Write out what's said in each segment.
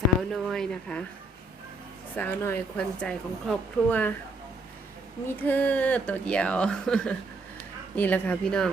สาวน้อยนะคะ สาวน้อยควันใจของครอบครัว มีเธอตัวเดียว นี่แหละค่ะพี่น้อง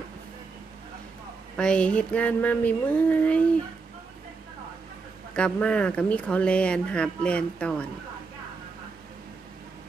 ไปเฮ็ดงานมาไม่เมื่อยกลับมาก็มีเขาแลนหาบแลนตอน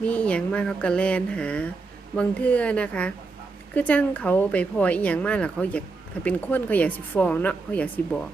มีอหย่างมาเขาก็แลนหาบางเทื่อนะคะ คือจังเขาไปพออีหยังมาล่ะเขาอยากถ้าเป็นคนเขาอยากสิฟองเนาะเขาอยากสิบอก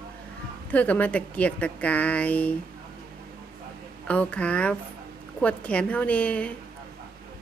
เธอก็มาตะเกียกตะกาย เอาขาขวดแขนเท่าแน่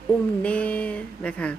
อุ้มแน่นะคะ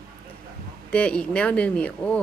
แต่อีกแนวหนึ่งนี่โอ้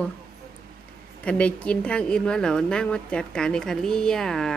คันได้กินทางอื่นว่าเหล่านั่งว่าจัดการในคารีย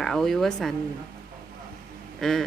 เอาอยู่ว่าสันอ่า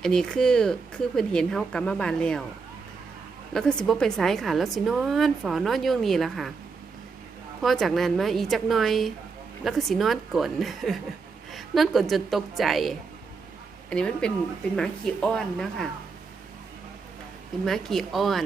อันนี้คือคือเพิ่อนเห็นเฮากลับมาบ้านแล้ว แล้วก็สิบ่ไปไสค่ะ แล้วสินอนฝอนอนอยู่นี่ล่ะค่ะพอจากนั้นมาอีจักหน่อย แล้วก็สินอนกลนนอนกลนจนตกใจ อันนี้มันเป็นเป็นหมาขี้อ้อนนะคะเป็นหมาขี้อ้อน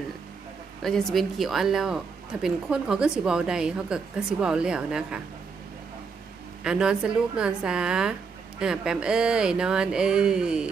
เราจะสิเป็นขี้อ้อนแล้ว ถ้าเป็นคนเขาก็สิเบาใดเขาก็ก็สิเบาแล้วนะคะอะนอนสลูกนอนซะอะแปมเอ้ยนอนเอ้ย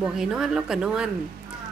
บอกให้นอนแล้วก็นอน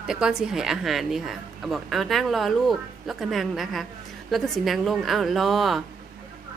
แต่ก่อนสิให้อาหารนี่ค่ะเอาบอกเอานั่งรอลูกแล้วก็นั่งนะคะ แล้วก็สินั่งลงเอารอ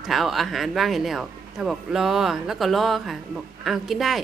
ถ้าเอาอาหารว่างให้แล้ว ถ้าบอกรอแล้วก็รอค่ะ บอกเอากินได้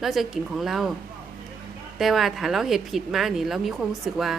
เราจะกินของเรา แต่ว่าถ้าเราเหตุผิดมากนี่เรามีความรู้สึกว่า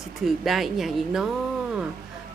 สิถือได้อหย่างอีกเนาะ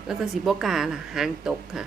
แล้วก็สิบกาล่ะหางตกค่ะ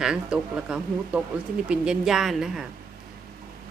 หางตกแล้วก็หูตกแล้วที่นี่เป็นยันย่านนะคะ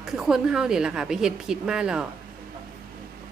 คือคนเฮาเนี่ยแหละค่ะ ไปเหตุผิดมากแล้ว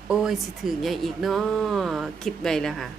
โอ้ยสิถืออย่างอีกเนาะคิดไปแล้วค่ะ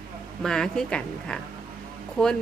หมาคือกันค่ะ คน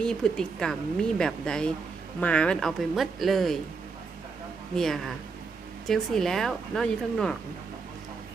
มีพฤติกรรมมีแบบใดหมามันเอาไปมดเลย เนี่ยค่ะ จังสี่แล้วนอนอยู่ข้างนอก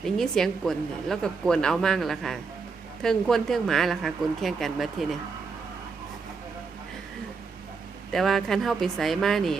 ได้ยินเสียงกวนเนี่ยแล้วก็กวนเอามั่งละค่ะเทิงคนเทิงหมาละค่ะกวนแข่งกันบัดทีเนี่ยแต่ว่าคันเข้าไปใส่มานี่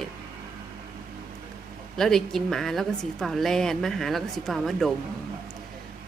แล้วได้กินหมาแล้วก็สีฝ่าแลนมาหาแล้วก็สีฝ่ามาดม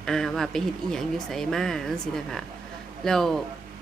อ่าว่าไปเห็นอีหยังอยู่ใส่มาจังซี่นะคะแล้ว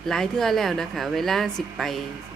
หลายเทื่อแล้วนะคะ เวลาสิไป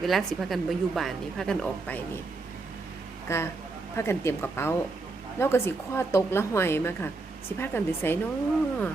เวลาสิพากันไปอยู่บ้านนี่พากันออกไปนี่ก็พากันเตรียมกระเป๋า แล้วก็สิคว้าตกละห้อยมาค่ะ สิพากันไปใส่เนาะ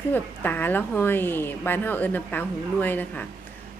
คือแบบตาละห้อยบ้านเฮาเอิ้นน้ำตาหูน่วยนะคะ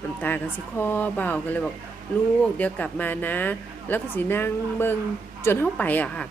น้ำตาก็สิคอเบากันเลยบอกลูกเดี๋ยวกลับมานะ แล้วก็สินั่งเบิงจนเฮาไปอะค่ะ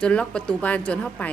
จนล็อกประตูบ้านจนเฮาไป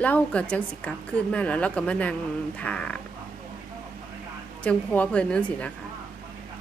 เล่าก็จังสิกลับขึ้นมาแล้วเราก็มานั่งถาจังพอเพลินนั่นสินะคะ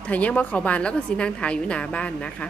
ถ้ายังบ่เข้าบ้านแล้วก็สินั่งถายอยู่หน้าบ้านนะคะ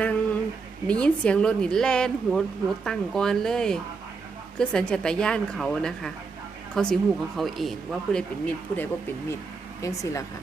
นั่ง ได้ยินเสียงรถนี่แล่นหัวหัวตั้งก่อนเลย คือสัญชาตญาณเขานะคะ เขาสิหูของเขาเองว่าผู้ใดเป็นมิตรผู้ใดบ่เป็นมิตรยังสิล่ะค่ะ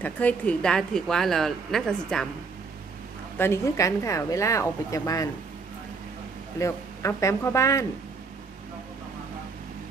ถ้าเคยถือดาถือว่าแล้วนักกสิจำตอนนี้คือกันค่ะ เวลาออกไปจากบ้านเร็วเอาแปมเข้าบ้าน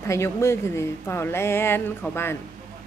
ถ้ายกมือขึ้นนี่ฝ่าแลนเข้าบ้าน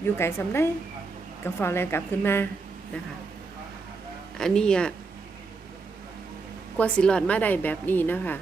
อยู่ไกลสำได้ก็ฝ่าแลนกลับขึ้นมานะคะ อันนี้อะ กว่าสิหลอดมาได้แบบนี้นะคะ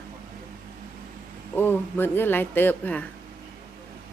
โอ้เหมือนเงินหลายเติบค่ะ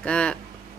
ก็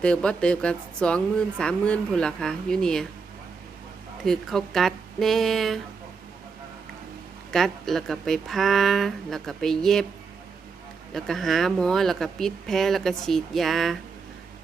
เติบว่าเติบกับสองหมื่นสามหมื่นพุ่นละค่ะอยู่เนี่ยถือเขากัดแน่ กัดแล้วก็ไปพาแล้วก็ไปเย็บ แล้วก็หาหมอแล้วก็ปิดแผลแล้วก็ฉีดยา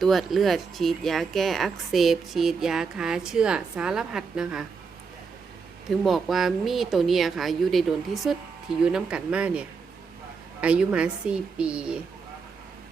ตรวจเลือดฉีดยาแก้อักเสบ ฉีดยาคาเชื้อสารพัดนะคะ ถึงบอกว่ามีตัวเนี้ยค่ะอยู่ในโดนที่สุดที่อยู่น้ำกันมาเนี่ย อายุหมาสี่ปี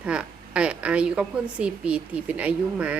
ถ้าอาอายุกับคนสี่ปีที่เป็นอายุหมา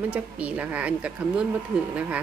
มันจะปีละค่ะ อันกับคำนวณมาถึงนะคะ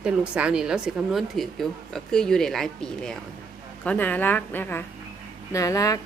แต่ลูกสาวนี่เราสิคำนวณถืออยู่ ก็คืออยู่ได้หลายปีแล้ว เขาน่ารักนะคะน่ารัก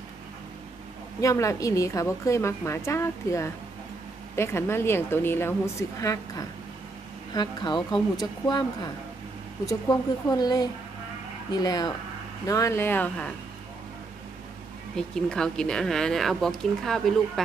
ยอมรับอีหลีค่ะว่าเคยมักหมาจ้าเถื่อแต่ขันมาเลี้ยงตัวนี้แล้วรู้สึกฮักค่ะฮักเขาเขาหูจะคว่ำค่ะ หูจะคว่ำคือคนเลย นี่แล้วนอนแล้วค่ะ ให้กินข้าวกินอาหารนะเอาบอกกินข้าวไปลูกไป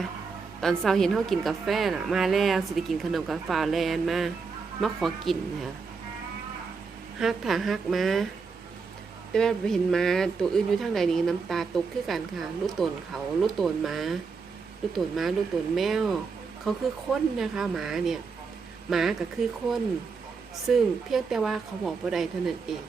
ตอนเช้าเห็นเขากินกาแฟนะมาแล้วสิได้กินขนมกาแฟแลนมามาขอกินค่ะฮักค่ะฮักมาแต่ว่าเห็นมาตัวอื่นอยู่ทางใดนี่น้ำตาตกคือกันค่ะรู้ตนเขารู้ตนมารู้ตนมารู้ตนแมว เขาคือคนนะคะหมาเนี่ยหมาก็คือคน ซึ่งเพียงแต่ว่าเขาบอกบ่ได้เท่านั้นเอง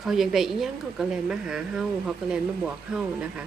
เขาอยากได้อีหยังเขาก็แลนมาหาเฮาเขาก็แลนมาบอกเฮานะคะ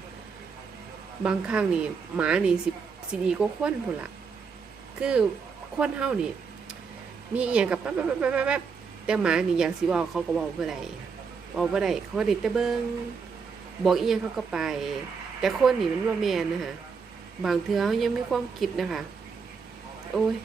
บางครั้งนี่หมานี่สิสิดีกว่าคนพุ่นละคือคนเฮานี่ มีอีหยังกับแป๊บแป๊บแป๊บแป๊บแป๊บแต่หมานี่อยากสิเว้าเขาก็เว้าบ่ได้เว้าบ่ได้เขาก็ได้แต่เบิ่งบอกอีหยังเขาก็ไป แต่คนนี่มันบ่แม่นนะคะบางเทื่อเขายังมีความคิดนะคะ โอ้ย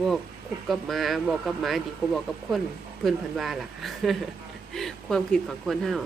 บอก คุบกับหมาบอกกับหมาดีกว่าบอกกับคนเพิ่อนพันวาล่ะ ความคิดของคนเฮา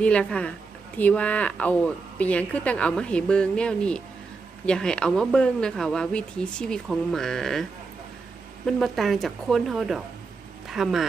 นี่แหละค่ะ ที่ว่าเอาเป็นยังคือตั้งเอามาให้เบิงแนวนี้อยากให้เอามาเบิงนะคะ ว่าวิถีชีวิตของหมา มันบ่ต่างจากคนเฮาดอกถ้าหมา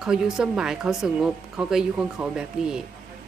เขาอยู่สบายเขาสงบ เขาก็อยู่ของเขาแบบนี้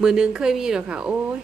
มือนึงเคยมีหรอกค่ะ โอ้ย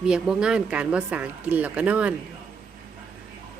เวียกบ่งานการบ่สางกินแล้วก็นอน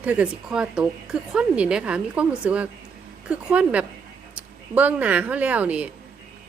ธอก็สิข้อตก คือคนนี่นะคะมีความรู้สึกว่า คือคนแบบเบื้องหน้าเขาแล้วนี่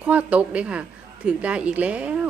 ข้อตกเด้ค่ะ ถือได้อีกแล้ว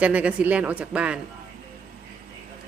จันนนกสิแลนออกจากบ้าน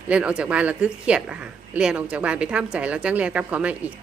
แลนออกจากบ้านแล้วคือเครียดอะค่ะแลนออกจากบ้านไปท่ามใจแล้วจังแลนกลับเขามาอีก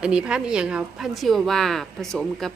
อันนี้พันธุ์นี้ยังครับพันธุ์ชื่อว่าผสมกับ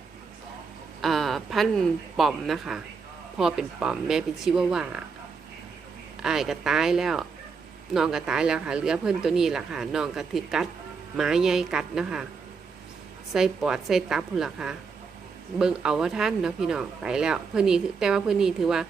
พันธุ์ปอมนะคะพ่อเป็นปอมแม่เป็นชิวาว่าอายก็ตายแล้ว น้องก็ตายแล้วค่ะ เหลือเพิ่นตัวนี้แหละค่ะน้องก็ถือกัดหมาใหญ่กัดนะคะใส่ปอดใส่ตับพุ่นล่ะค่ะ เบิ่งเอาว่าท่านเนาะพี่น้องไปแล้ว เพื่อนนี้แต่ว่าเพื่อนนี้ถือว่า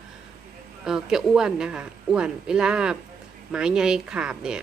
เออแกอ้วนนะคะอ้วนเวลาหมาใหญ่ขาบเนี่ย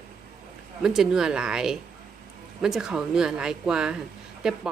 มันจะเนื้อหลาย มันจะเข่าเนื้อหลายกว่า แต่ปอ